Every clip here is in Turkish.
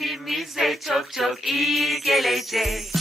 Hepimize çok çok iyi gelecek.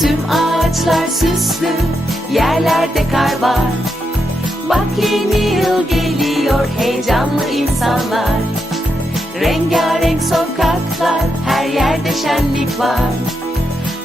Tüm ağaçlar süslü, yerlerde kar var. Bak yeni yıl geliyor heyecanlı insanlar. Rengarenk sokaklar, her yerde şenlik var.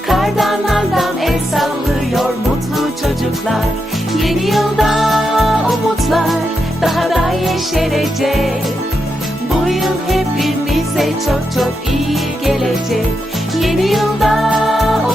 Kardan adam el sallıyor mutlu çocuklar. Yeni yılda yeşerecek. Bu yıl hepimize çok çok iyi gelecek. Yeni yılda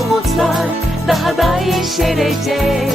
umutlar daha da yeşerecek.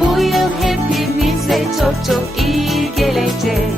Bu yıl hepimize çok çok iyi gelecek.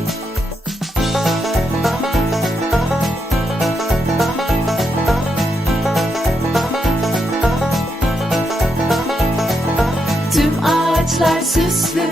Tüm ağaçlar süslü,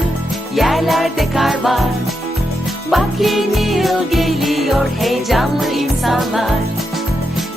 yerlerde kar var. Bak yeni yıl geliyor heyecanlı insanlar.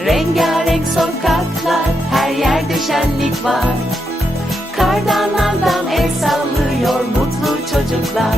Rengarenk sokaklar, her yerde şenlik var. Kardan adam el sallıyor mutlu çocuklar.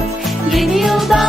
Yeni yılda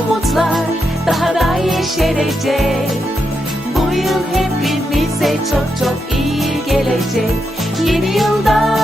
umutlar daha da yeşerecek. Bu yıl hepimize çok çok iyi gelecek. Yeni yılda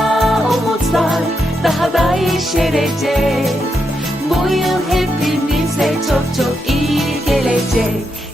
umutlar daha da yeşerecek.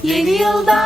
Yeni yılda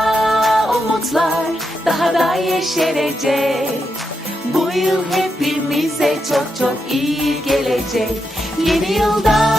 umutlar daha da yeşerecek. Bu yıl hepimize çok çok iyi gelecek. Yeni yılda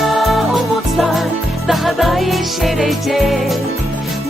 umutlar daha da yeşerecek.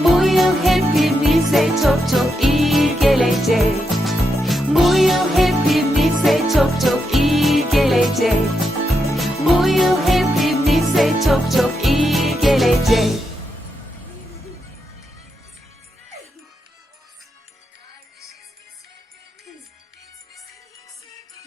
Bu yıl hepimize çok çok iyi gelecek. Bu yıl hepimize çok çok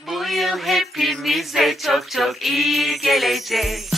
Bu yıl hepimize çok çok iyi gelecek.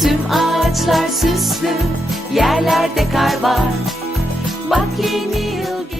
Tüm ağaçlar süslü, yerlerde kar var. Bak yeni yıl